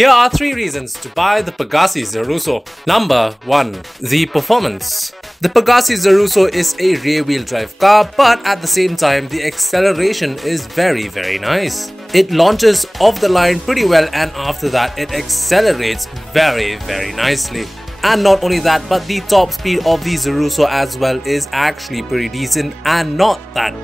Here are three reasons to buy the Pegassi Zorusso. Number 1. The performance. The Pegassi Zorusso is a rear-wheel drive car but at the same time the acceleration is very very nice. It launches off the line pretty well and after that it accelerates very very nicely. And not only that, but the top speed of the Zorusso as well is actually pretty decent and not that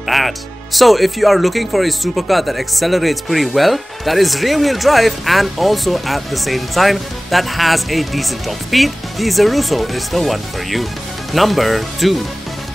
bad. So if you are looking for a supercar that accelerates pretty well, that is rear wheel drive and also at the same time that has a decent top speed, the Zorusso is the one for you. Number 2.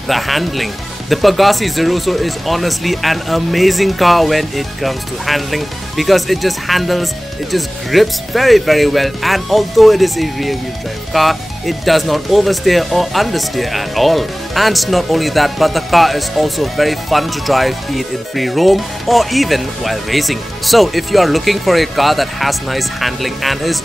The handling. The Pegassi Zorusso is honestly an amazing car when it comes to handling because it just handles, it just grips very very well and although it is a rear wheel drive car, it does not oversteer or understeer at all. And not only that but the car is also very fun to drive be it in free roam or even while racing. So if you are looking for a car that has nice handling and is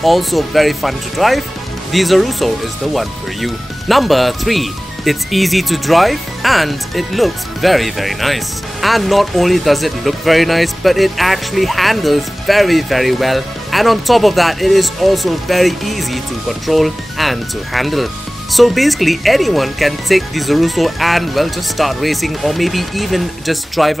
also very fun to drive, the Zorusso is the one for you. Number 3. It's easy to drive and it looks very very nice. And not only does it look very nice but it actually handles very very well and on top of that it is also very easy to control and to handle. So basically anyone can take the Zorusso and well just start racing or maybe even just drive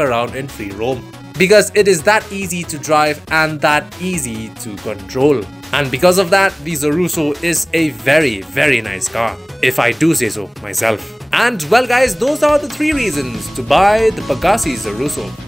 around in free roam because it is that easy to drive and that easy to control. And because of that, the Zorusso is a very, very nice car, if I do say so myself. And well guys, those are the three reasons to buy the Pegassi Zorusso.